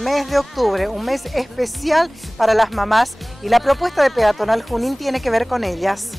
mes de octubre, un mes especial para las mamás y la propuesta de Peatonal Junín tiene que ver con ellas.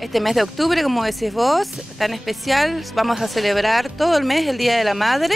Este mes de octubre, como decís vos, tan especial, vamos a celebrar todo el mes el Día de la Madre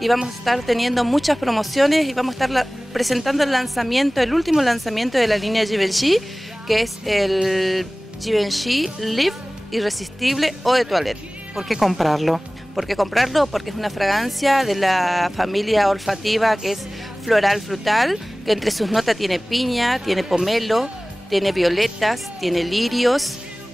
y vamos a estar teniendo muchas promociones y vamos a estar presentando el lanzamiento, el último lanzamiento de la línea Givenchy, que es el Givenchy Live Irresistible o de Toilette. ¿Por qué comprarlo? ¿Por qué comprarlo? Porque es una fragancia de la familia olfativa que es floral frutal, que entre sus notas tiene piña, tiene pomelo, tiene violetas, tiene lirios,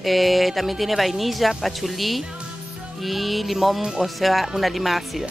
eh, también tiene vainilla, pachulí y limón, o sea, una lima ácida.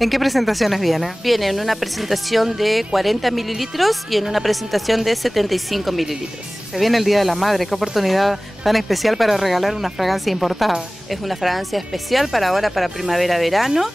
¿En qué presentaciones viene? Viene en una presentación de 40 mililitros y en una presentación de 75 mililitros. Se viene el Día de la Madre, qué oportunidad tan especial para regalar una fragancia importada. Es una fragancia especial para ahora, para primavera-verano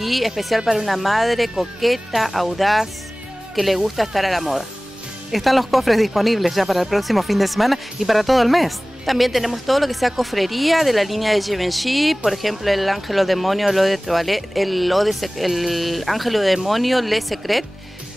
y especial para una madre coqueta, audaz, que le gusta estar a la moda. Están los cofres disponibles ya para el próximo fin de semana y para todo el mes. También tenemos todo lo que sea cofrería de la línea de Givenchy, por ejemplo el Ángelo Demonio, el, de el, el Ángelo Demonio Le Secret.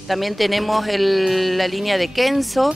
También tenemos la línea de Kenzo,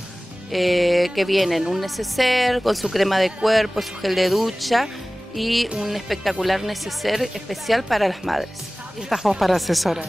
eh, que vienen un neceser con su crema de cuerpo, su gel de ducha y un espectacular neceser especial para las madres. ¿Estás vos para asesorar?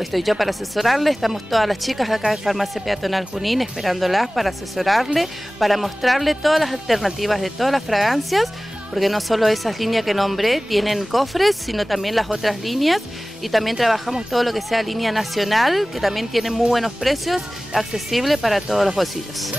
estoy yo para asesorarle, estamos todas las chicas acá de Farmacia Peatonal Junín esperándolas para asesorarle, para mostrarle todas las alternativas de todas las fragancias, porque no solo esas líneas que nombré tienen cofres, sino también las otras líneas y también trabajamos todo lo que sea línea nacional, que también tiene muy buenos precios, accesible para todos los bolsillos.